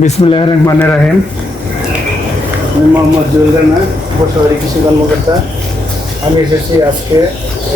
বিসমুল্লাহ রহমান রাহিম। আমি মোহাম্মদ জুয়েল রানা বসবাড়ি কৃষি কর্মকর্তা। আমি এসেছি আজকে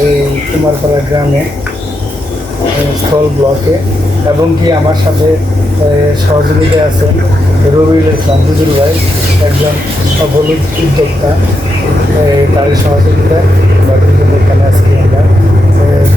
এই কুমারপাড়া গ্রামে স্থল ব্লকে এবং কি আমার সাথে এ, সহযোগিতায় আছেন রবিউল ইসলাম হুজুর ভাই একজন সফল উদ্যোক্তা সহযোগিতায় আমরা দুজন এখানে আজকে আমরা।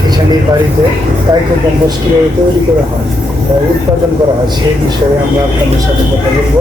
কিষানির বাড়িতে কাইকে কম্পোস্ট তৈরি করা হয়। বা উৎপাদন করা হয় সেই বিষয়ে আমরা আপনাদের সাথে কথা বলব।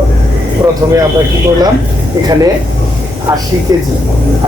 প্রথমে আমরা কি করলাম? এখানে আশি কেজি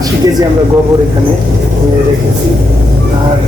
আশি কেজি আমরা গোবর এখানে রেখেছি। আর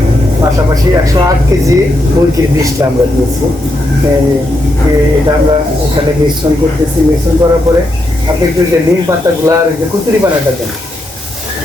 পাশাপাশি একশো আট কেজি মুরগির বিষটা আমরা দিয়েছি। এটা আমরা ওখানে মিশ্রণ করতেছি। মিশ্রণ করার পরে আপনি একটু যে নিম পাতাগুলো আর যে কুতুরি পানাটা দেন।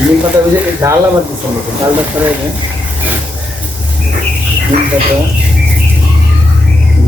নিম পাতা বুঝে ডাল আবার দেখুন, ডালটা দেন। নিম পাতা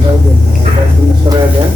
ডাল দিন ডালগুলো সরাই দেন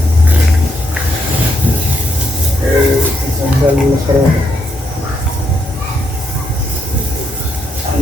এই ডালগুলো সরাই দেন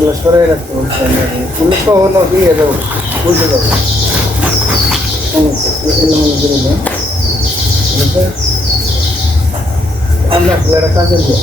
এগুলো সরাই রাখতে আমি এগুলো সহ না দিয়ে যাব বুঝতে যাব আমরা একটা কাজের লোক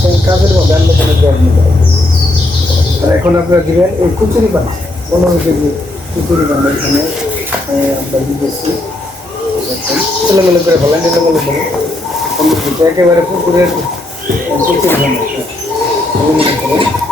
সেই কাজের মধ্যে আমরা কোনো জল নিতে আর এখন আপনারা দিবেন এই কুচুরি পান। পনেরো কেজি কুচুরি পান এখানে আমরা দিতেছি। ছেলেমেলে করে ফেলেন ছেলেমেলে করে। একেবারে পুকুরের কুচুরি পান। ছেলেমেলে করে। তো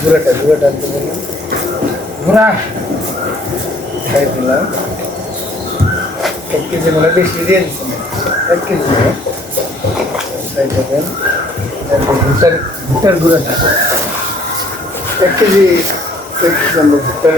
ঘুরাটা ঘুরাটা আনতে বলুন ঘুরা সাইড দিলাম। এক কেজি মানে বেশি দিয়ে দিচ্ছেন এক কেজি দেন তারপর ভুট্টার ভুট্টার গুঁড়াটা এক কেজি। এক কেজি আমরা ভুট্টার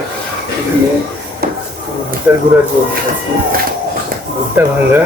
ভুট্টার দিয়ে ভুট্টা ভাঙা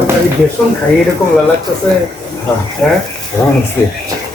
আমরা এই বেসন খাই এরকম লালাচ্ছে হ্যাঁ।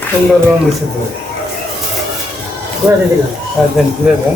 সুন্দর রং হয়েছে তো। ঘুরে দিয়ে দিলাম আর দেন ঘুরে দেন।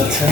আচ্ছা।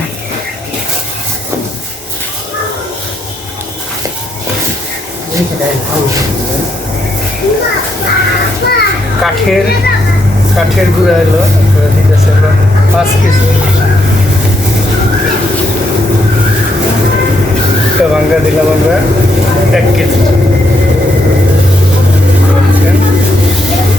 কাঠের কাঠের গুঁড়া এলো দিতেছে পাঁচ কেজি। ভাঙ্গা দিলাম আমরা এক কেজি।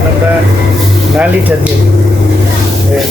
আমরা নালিটা দিয়ে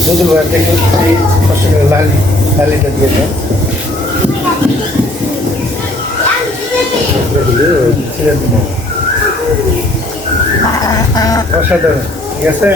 দুধ ভাত থেকে লালি অসাধারণ, ঠিক আছে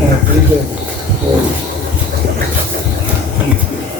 হ্যাঁ, ঠিক আছে।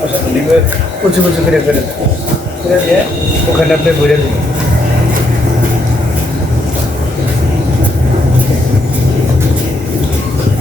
অসাধারণ। এগুলো কুচু কুচু করে করে দেন। করে দিয়ে ওখানে আপনি ঘুরে দিন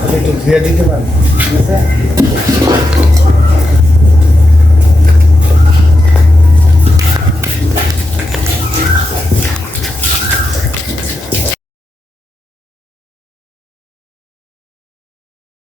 একটু ধুয়ে দিতে পারেন ঠিক আছে